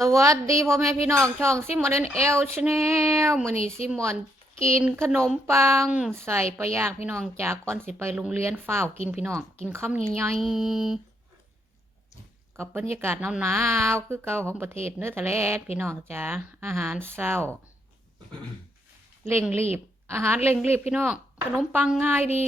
สวัสดีพ่อแม่พี่น้องช่องซิมอนเอลชาแนลมือนี้ซิมอนกินขนมปัง ใส่ปลาย่างพี่น้องจากก่อนสิไปโรงเรียนฝ้าวกินพี่น้อง กินข้าวใหญ่ๆกับบรรยากาศหนาวๆคือเก่าของประเทศเนื้อทะเลพี่น้องจ้าอาหารเศร้าเร่งรีบ อาหารเร่งรีบพี่น้องขนมปังง่ายดี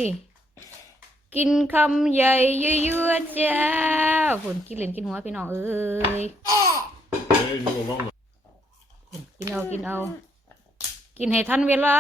กินคำใหญ่เยอะๆจ้าฝนกินเหรียญกินหัวพี่น้องเอ้ย กินเอากินเอา กินให้ทันเวลา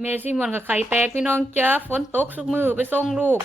เมซิมอนกับไข่แตกพี่น้องจ้าฝนตกสุกมือไปส่งลูก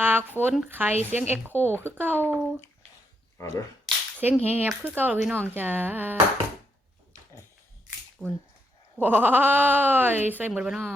ตากฝนไข่เสียงเอ็กโคคือเก่าเสียงแหบคือเก่าพี่น้องจ้าคุณว้ายใส่หมดบ้านอ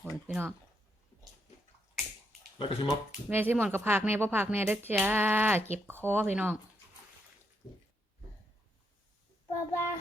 คุณพี่น้อง Lekker, Simon. เมซิมอนกับผักแน่พ่ผักแน่เด้อจ้าเจ็บคอพี่น้อง Papa,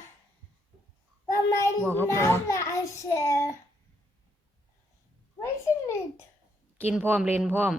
maar mijn Wacht op, nana is. eh, Weet je niet? กินพร้อมเล่นพร้อม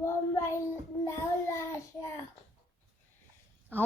Wat mijn nana is. eh, เอา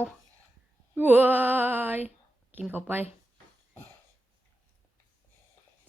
ว้ายกินเข้าไป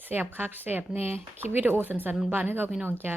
แสบคักแสบแน่ คลิปวิดีโอสันๆบานๆให้เราพี่น้องจ้า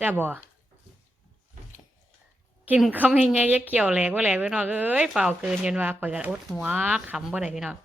แซ่บบ่กินคำยังไงยะเกี่ยวแหลกว่าแหลกพี่น้องเอ้ยเปล่าเกินยันว่าข่อยกันอดหัวขำบ่ได้พี่น้อง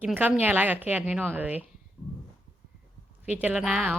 กินคำใหญ่หลายกับแคนพี่น้องเอ้ยพิจารณาเอา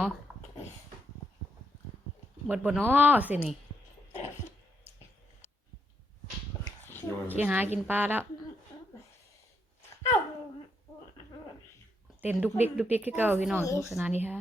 หมดบนนอสินี่ Jongens, ที่หากินปลาแล้ว เต้นดุกดิกดุกดิกคือเก่าพี่น้องสนุกสนานดีฮะ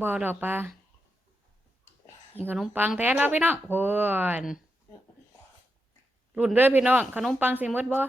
บ่ดอกปลากินขนมปังแท้แล้วพี่น้องโอ้นรุ่นเด้อพี่น้องขนมปังสิมดบ่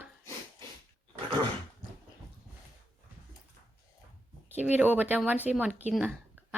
คลิปวิดีโอประจำวันซีมอนกิน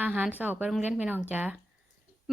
อาหารเช้าไปโรงเรียนพี่น้องจ้า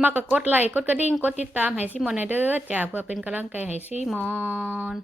มักกดไลค์กดกระดิ่งกดติดตามให้ซีมอนในเด้อจ้าเพื่อเป็นกำลังใจให้ซีมอน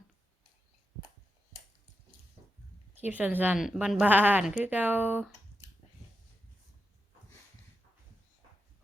คลิปสั้นๆบานๆคือเก่า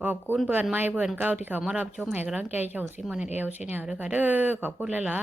ขอบคุณเพื่อนใหม่เพื่อนเก่าที่เขามารับชมให้กำลังใจช่องซิมอนเอลชแนลด้วยค่ะเด้อขอบคุณหลา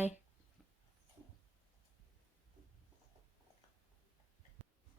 ยๆ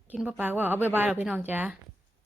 กินปะปากว่าเอาบายบายแล้วพี่น้องจ้า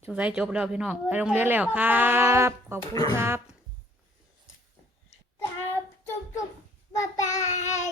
สงสัยจบแล้วพี่น้องไปโรงเรียนแล้วครับ ขอบคุณครับ Tap, tup, tup. Bye bye.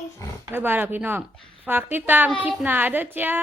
บายบายแล้วพี่น้อง ฝากติดตามคลิปหน้าเด้อจ้า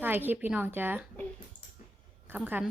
ถ่ายคลิปพี่น้องจ้าคำคัน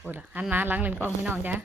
โอ้ละหันหน้าหลังเล่นกล้องพี่น้องจ้า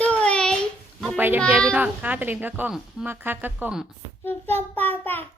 Doei. เอาไปจังเดียวพี่น้องค้าจะเล่นกับกล้อง มาคักกับกล้อง Tup, tup, papa.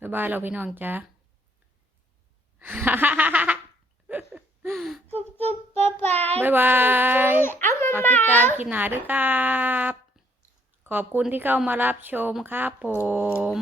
บ๊ายบายเราพี่น้องจ้า Tup, tup, papa. บ๊ายบาย Doei, ฝาก allemaal. ติดตามคลิปหนาด้วยครับ ขอบคุณที่เข้ามารับชมครับผม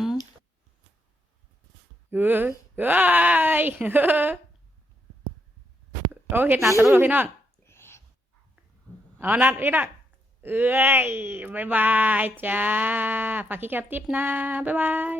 เฮ้ยเฮ้ยโอ้เห็ดหนาตลกเลพี่น้องเอานัดพี่น้องเอ้ยบายบายจ้าฝากคลิปแคปติ๊บนะบายบาย